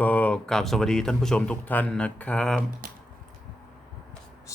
ก็กราบสวัสดีท่านผู้ชมทุกท่านนะครับ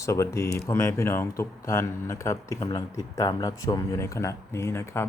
สวัสดีพ่อแม่พี่น้องทุกท่านนะครับ ที่กำลังติดตามรับชมอยู่ในขณะนี้นะครับ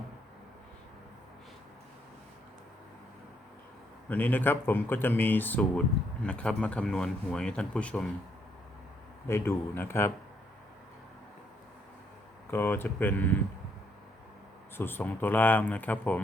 วันนี้นะครับผมก็จะมีสูตรนะครับมาคำนวณหวยให้ท่านผู้ชมได้ดูนะครับ ก็จะเป็นสูตรสองตัวล่างนะครับผม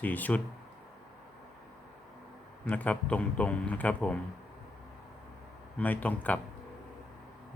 สี่ชุด นะครับ ตรงๆนะครับผม ไม่ต้องกลับ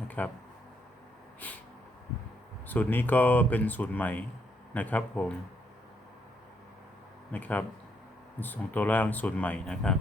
นะครับ สูตรนี้ก็เป็นสูตรใหม่นะครับผมนะครับสองตัวล่างสูตรใหม่นะครับ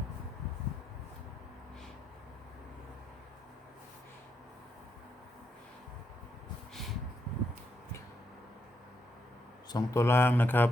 สองตัวล่างนะครับ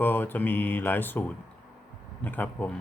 ก็จะมีหลายสูตรนะครับผม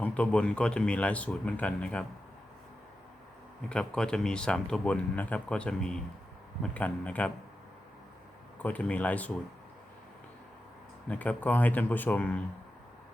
สองตัวบนก็จะมีหลายสูตรเหมือนกันนะครับนะครับ ก็จะมีสามตัวบนนะครับ ก็จะมีเหมือนกันนะครับ ก็จะมีหลายสูตรนะครับ ก็ให้ท่านผู้ชม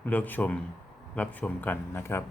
เลือกชมรับชมกันนะครับ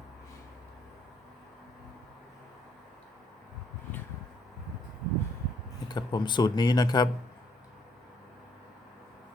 นะครับผมสูตรนี้นะครับ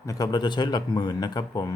นะครับ เราจะใช้หลักหมื่นนะครับผม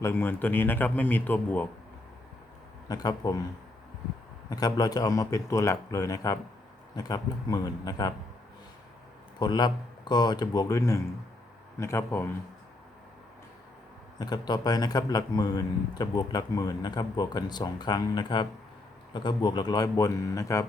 หลักหมื่นตัวนี้นะครับไม่มีตัวบวก นะครับผมนะครับเราจะเอามาเป็นตัวหลักเลยนะครับนะครับหลักหมื่นนะครับ ผลลัพธ์ก็จะบวกด้วย1นะครับผมนะครับต่อไปนะครับหลักหมื่นจะบวกหลักหมื่นนะครับ บวกกัน 2 ครั้งนะครับ แล้วก็บวกหลักร้อยบนนะครับ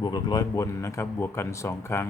บวกหลักร้อยบนนะครับ บวกกัน 2 ครั้ง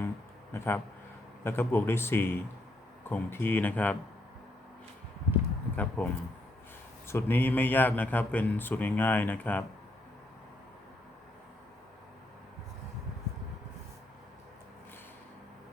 นะครับ แล้วก็บวกด้วย4คงที่นะครับนะครับผม สูตรนี้ไม่ยากนะครับ เป็นสูตรง่ายๆนะครับ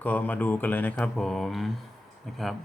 ก็มาดูกันเลยนะครับผมนะครับ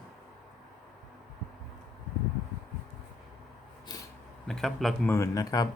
นะครับหลักหมื่นนะครับ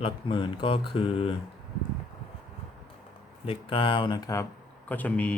หลักหมื่นก็คือเลข9นะครับ ก็จะมี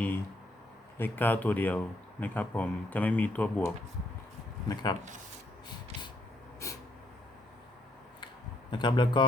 เลข9ตัวเดียวนะครับ ผมจะไม่มีตัวบวกนะครับ นะครับ แล้วก็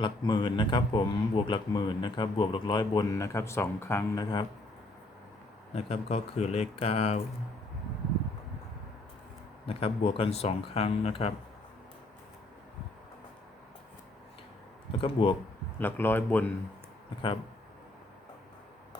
หลักหมื่นนะครับ ผมบวกหลักหมื่นนะครับ บวกหลักร้อยบนนะครับสองครั้งนะครับ นะครับก็คือเลข9นะครับบวกกันสองครั้งนะครับ แล้วก็บวกหลักร้อยบนนะครับ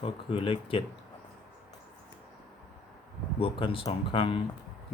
ก็คือเลข7บวกกันสองครั้ง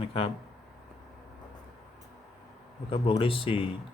นะครับ แล้วก็บวกได้4ค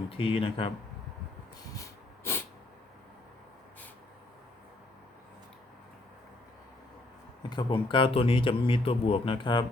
งที่นะครับ นะครับผม 9 ตัวนี้จะไม่มีตัวบวกนะครับ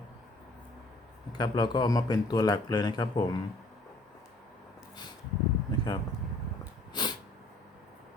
นะครับ เราก็เอามาเป็นตัวหลักเลยนะครับผมนะครับ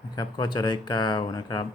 นะครับก็จะได้ 9 นะครับ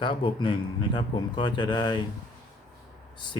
9บวก1นะครับ ผมก็จะได้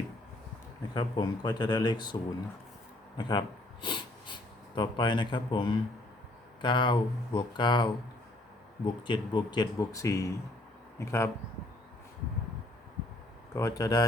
10 นะครับ ผมก็จะได้เลข0นะครับ ต่อไปนะครับผม9บวก9บวก7บวก7บวก4นะครับ ก็จะได้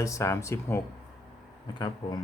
36 นะครับผม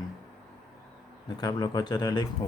นะครับเราก็จะได้เลข 6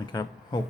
นะครับ 6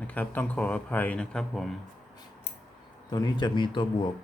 นะครับต้องขออภัยนะครับผม ตัวนี้จะมีตัวบวก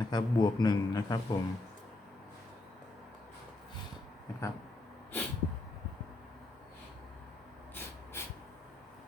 นะครับบวกหนึ่งนะครับผมนะครับ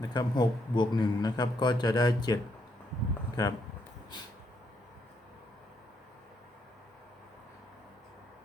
นะครับหกบวกหนึ่งนะครับก็จะได้เจ็ดครับ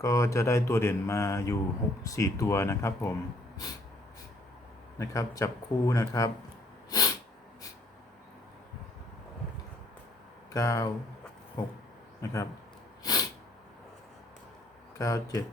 ก็จะได้ตัวเด่นมาอยู่หกสี่ตัวนะครับผมนะครับจับคู่นะครับเก้าหก นะครับเก้าเจ็ด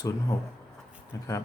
ศูนย์หกนะครับ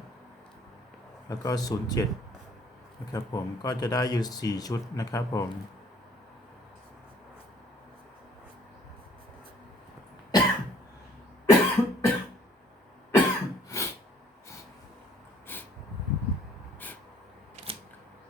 แล้วก็ศูนย์เจ็ดนะครับผมก็จะได้อยู่สี่ชุดนะครับผม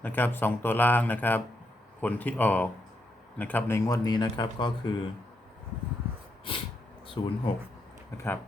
นะครับสองตัวล่างนะครับ ลที่ออกนะครับในงวดนี้นะครับก็คือ 06 นะครับ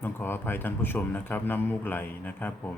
ต้องขออภัยท่านผู้ชมนะครับ น้ำมูกไหลนะครับผม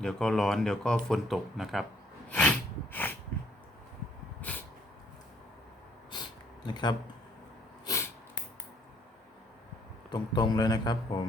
เดี๋ยวก็ร้อนเดี๋ยวก็ฝนตกนะครับนะครับ ตรงๆเลยนะครับผม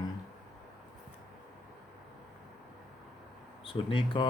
สูตรนี้ก็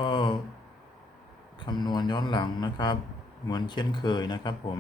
คำนวณย้อนหลังนะครับ เหมือนเช่นเคยนะครับผม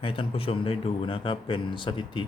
ให้ท่านผู้ชมได้ดูนะครับ เป็นสถิติ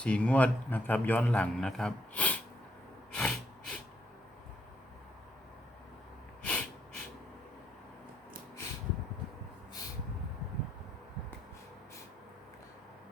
สีงวดนะครับ ย้อนหลังนะครับ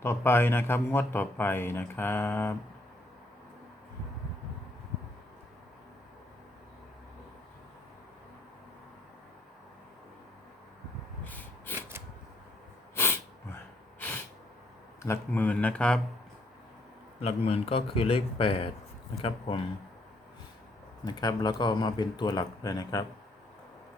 ต่อไปนะครับ งวดต่อไปนะครับ หลักหมื่นนะครับ หลักหมื่นก็คือเลขแปดนะครับผมนะครับแล้วก็มาเป็นตัวหลักเลยนะครับ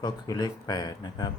ก็คือเลขแปดนะครับ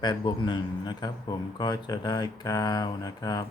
แปดบวกหนึ่งนะครับ ผมก็จะได้เก้านะครับ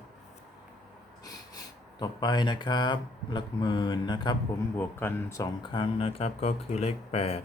ต่อไปนะครับหลักหมื่นนะครับ ผมบวกกันสองครั้งนะครับ ก็คือเลขแปด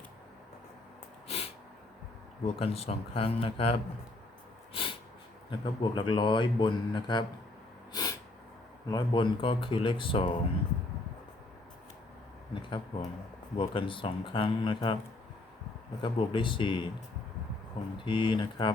บวกกันสองครั้งนะครับแล้วก็บวกหลักร้อยบนนะครับร้อยบนก็คือเลขสองนะครับผมบวกกันสองครั้งนะครับ แล้วก็บวกได้สี่คงที่นะครับ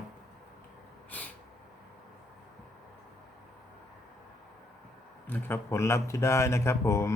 นะครับผลลัพธ์ที่ได้นะครับผม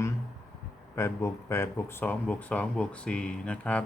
8บวก8บวก2บวก2บวก4นะครับ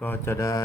ก็จะได้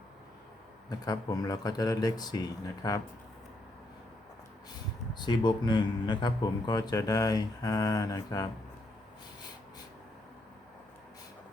24 นะครับผมแล้วก็จะได้เลข 4 นะครับ4บวก1นะครับผมก็จะได้ 5 นะครับ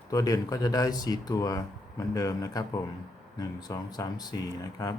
ตัวเด่นก็จะได้ 4 ตัวเหมือนเดิมนะครับผม 1 2 3 4 นะครับ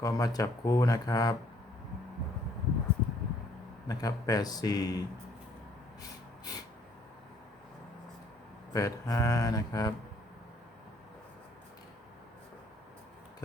ก็มาจับคู่นะครับ นะครับ84 85นะครับ94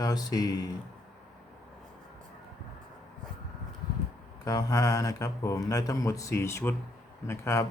95นะครับผมได้ทั้งหมด4ชุดนะครับ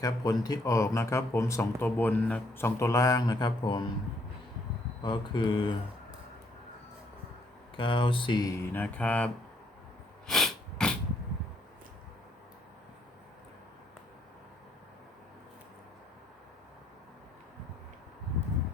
ครับผลที่ออกนะครับผม2ตัวบนนะ2ตัวล่างนะครับผมก็คือ 94นะครับ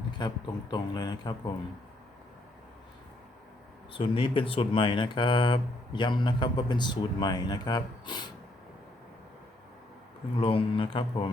นะครับตรงๆเลยนะครับผมสูตรนี้เป็นสูตรใหม่นะครับ ย้ำนะครับว่าเป็นสูตรใหม่นะครับ เพิ่งลงนะครับผม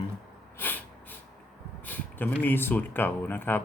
จะไม่มีสูตรเก่านะครับ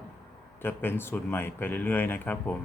จะเป็นสูตรใหม่ไปเรื่อยๆ นะครับผม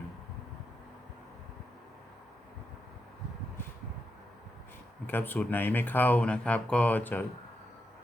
นะครับสูตรไหนไม่เข้านะครับ ก็จะ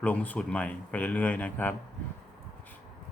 ลงสูตรใหม่ไปเรื่อยๆนะครับ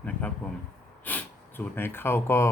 นะครับผมสูตรไหนเข้าก็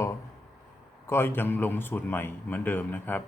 ก็ยังลงสูตรใหม่เหมือนเดิมนะครับ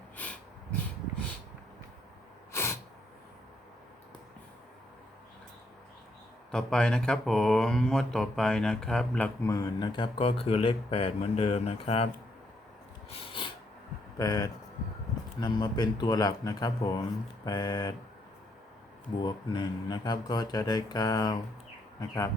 ต่อไปนะครับผมงวดต่อไปนะครับ หลักหมื่นนะครับก็คือเลขแปดเหมือนเดิมนะครับแปด นำมาเป็นตัวหลักนะครับผมแปดบวกหนึ่งนะครับก็จะได้เก้านะครับ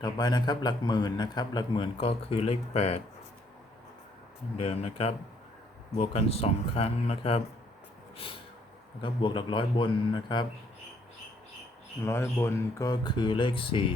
ต่อไปนะครับหลักหมื่นนะครับหลักหมื่นก็คือเลขแปดเดิมนะครับ บวกกันสองครั้งนะครับแล้วก็บวกหลักร้อยบนนะครับร้อยบนก็คือเลขสี่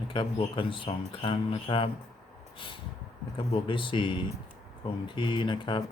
นะครับบวกกันสองครั้งนะครับ แล้วก็บวกได้สี่ คงที่นะครับ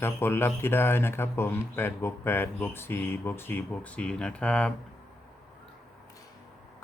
ครับผลลัพธ์ที่ได้นะครับผม8บวก8บวก4บวก4บวก4นะครับ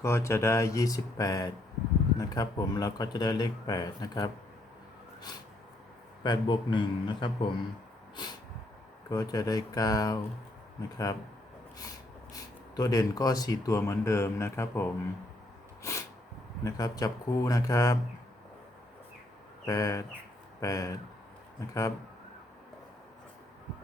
ก็จะได้ 28 นะครับผมแล้วก็จะได้เลข 8 นะครับ8บวก1นะครับผม ก็จะได้ 9 นะครับ ตัวเด่นก็ 4 ตัวเหมือนเดิมนะครับผมนะครับจับคู่นะครับ แปดแปดนะครับ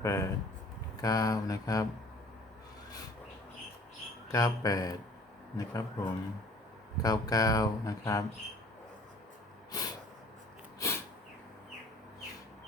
แปดเก้านะครับเก้าแปดนะครับผมเก้าเก้านะครับ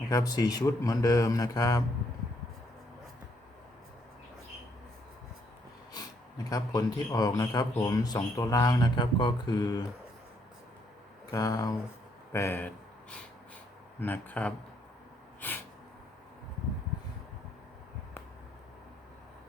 นะครับสี่ชุดเหมือนเดิมนะครับนะครับผลที่ออกนะครับผมสองตัวล่างนะครับก็คือเก้าแปด นะครับ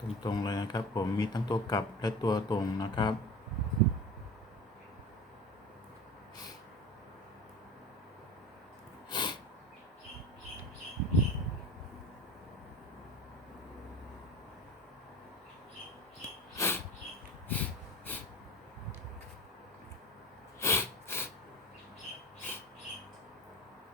ตรงๆเลยนะครับ ผมมีทั้งตัวกลับและตัวตรงนะครับ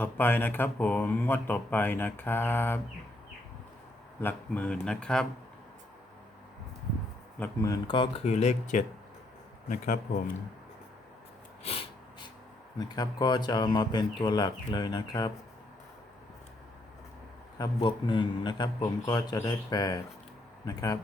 ต่อไปนะครับผมงวดต่อไปนะครับ หลักหมื่นนะครับ หลักหมื่นก็คือเลขเจ็ดนะครับผมนะครับก็จะเอามาเป็นตัวหลักเลยนะครับ ครับบวกหนึ่งนะครับ ผมก็จะได้แปดนะครับ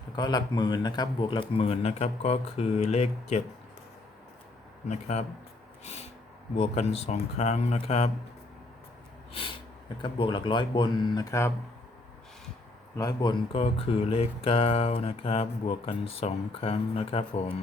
แล้วก็หลักหมื่นนะครับบวกหลักหมื่นนะครับก็คือเลขเจ็ดนะครับ บวกกันสองครั้งนะครับแล้วก็บวกหลักร้อยบนนะครับร้อยบนก็คือเลขเก้านะครับ บวกกันสองครั้งนะครับผม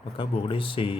แล้วก็บวกได้สี่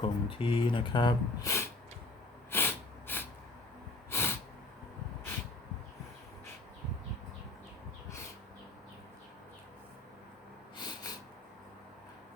คงที่นะครับ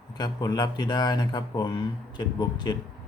นะครับผลลัพธ์ที่ได้นะครับผม 7 บวก 7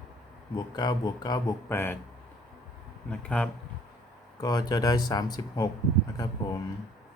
บวก9บวก9บวก8นะครับ ก็จะได้ 36 นะครับผม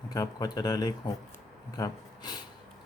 นะครับ ก็จะได้เลข6นะครับ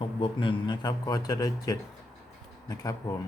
6บวก1นะครับ ก็จะได้ 7 นะครับผม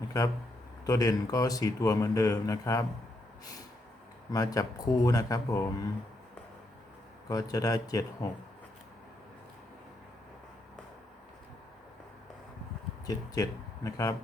นะครับ ตัวเด่นก็ 4 ตัวเหมือนเดิมนะครับ มาจับคู่นะครับผม ก็จะได้ 7 6เจ็ดเจ็ดนะครับ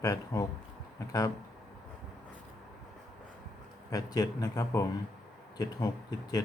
แปดหกนะครับแปดเจ็ดนะครับผมเจ็ดหกเจ็ดเจ็ด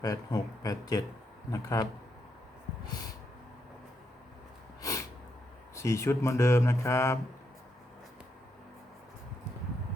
แปดหกแปดเจ็ดนะครับสี่ชุดเหมือนเดิมนะครับ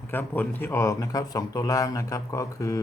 นะครับ ผลที่ออกนะครับสองตัวล่างนะครับก็คือ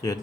เจ็ด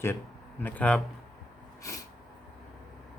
เจ็ดนะครับ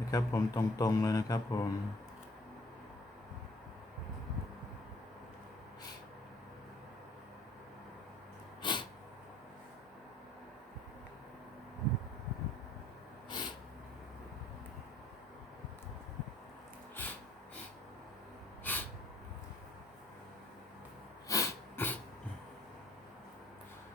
นะครับผมตรงๆเลยนะครับผม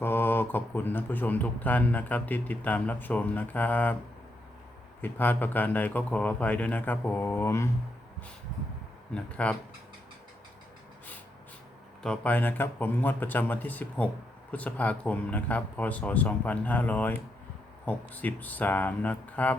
ก็ขอบคุณท่านผู้ชมทุกท่านนะครับที่ติดตามรับชมนะครับ ผิดพลาดประการใดก็ขออภัยด้วยนะครับผมนะครับ ต่อไปนะครับผมงวดประจำวันที่ 16 พฤษภาคมนะครับ พศ 2563 นะครับ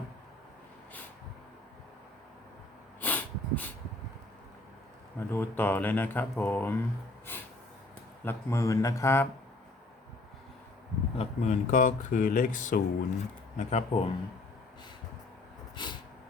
มาดูต่อเลยนะครับผม หลักหมื่นนะครับ หลักหมื่นก็คือเลขศูนย์นะครับผม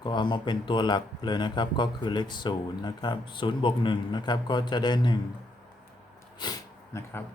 ก็เอามาเป็นตัวหลักเลยนะครับ ก็คือเลขศูนย์นะครับศูนย์บวกหนึ่งนะครับ ก็จะได้หนึ่งนะครับ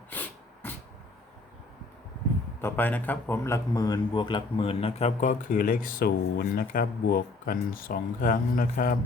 ต่อไปนะครับผมหลักหมื่นบวกหลักหมื่นนะครับ ก็คือเลขศูนย์นะครับ บวกกันสองครั้งนะครับ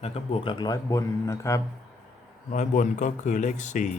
แล้วก็บวกหลักร้อยบนนะครับ ร้อยบนก็คือเลขสี่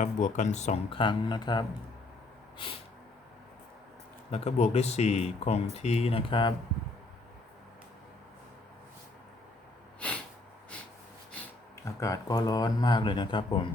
ครับ บวกกันสองครั้งนะครับ แล้วก็บวกด้วยสี่คงที่นะครับ อากาศก็ร้อนมากเลยนะครับผม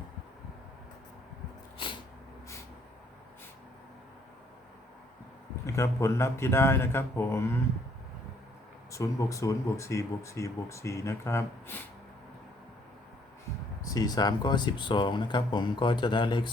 นะครับผลลัพธ์ที่ได้นะครับผม0บวก0บวก4บวก4บวก4นะครับ 4 3ก็12นะครับผมก็จะได้เลข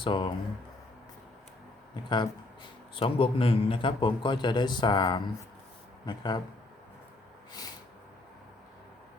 2นะครับสองบวกหนึ่งนะครับผมก็จะได้สามนะครับ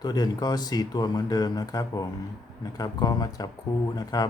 ตัวเด่นก็4ตัวเหมือนเดิมนะครับผมนะครับก็มาจับคู่นะครับ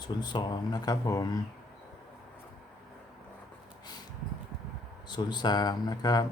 02นะครับผม03นะครับ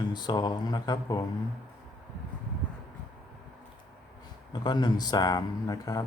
12นะครับผม แล้วก็หนึ่งสามนะครับ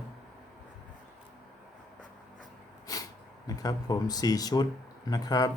นะครับผมสี่ชุดนะครับ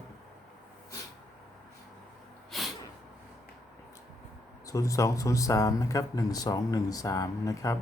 ศูนย์สองศูนย์สามนะครับหนึ่งสองหนึ่งสามนะครับ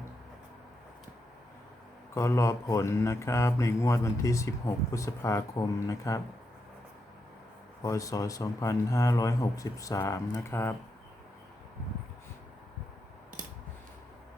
ก็รอผลนะครับในงวดวันที่สิบหกพฤษภาคมนะครับพศสองพันห้าร้อยหกสิบสามนะครับ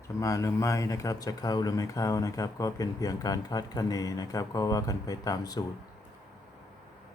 จะมาหรือไม่นะครับจะเข้าหรือไม่เข้านะครับ ก็เป็นเพียงการคาดคะเนนะครับ ก็ว่ากันไปตามสูตร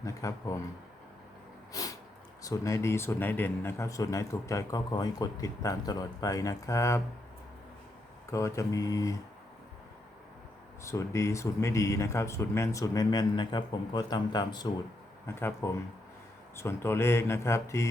นะครับผมสูตรไหนดีสูตรไหนเด่นนะครับสูตรไหนถูกใจก็ขอให้กดติดตามตลอดไปนะครับ ก็จะมีสูตรดีสูตรไม่ดีนะครับ สูตรแม่นสูตรไม่แม่นนะครับ ผมก็ตามตามสูตรนะครับผมส่วนตัวเลขนะครับที่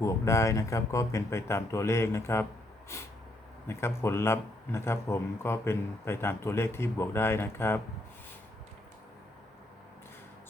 บวกได้นะครับ ก็เป็นไปตามตัวเลขนะครับ นะครับ ผลลัพธ์นะครับ ผมก็เป็นไปตามตัวเลขที่บวกได้นะครับ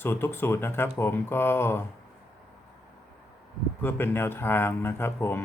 สูตรทุกสูตรนะครับ ผมก็ เพื่อเป็นแนวทางนะครับ ผม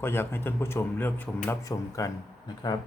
ก็อยากให้ท่านผู้ชมเลือกชมรับชมกันนะครับ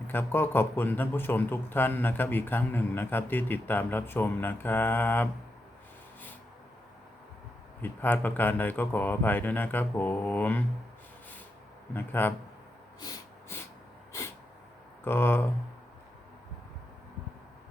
นะครับก็ขอบคุณท่านผู้ชมทุกท่านนะครับ อีกครั้งหนึ่งนะครับที่ติดตามรับชมนะครับ ผิดพลาดประการใดก็ขออภัยด้วยนะครับผมนะครับ ก็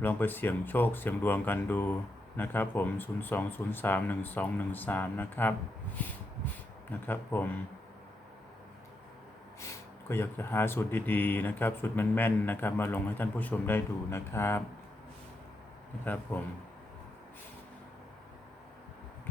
ลองไปเสี่ยงโชคเสี่ยงดวงกันดูนะครับผม 02031213 นะครับ นะครับผม ก็อยากจะหาสูตรดีๆนะครับ สูตรแม่นๆนะครับ มาลงให้ท่านผู้ชมได้ดูนะครับ นะครับผม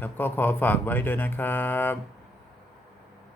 ครับก็ขอฝากไว้ด้วยนะครับ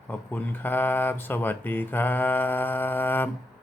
ขอบคุณครับ สวัสดีครับ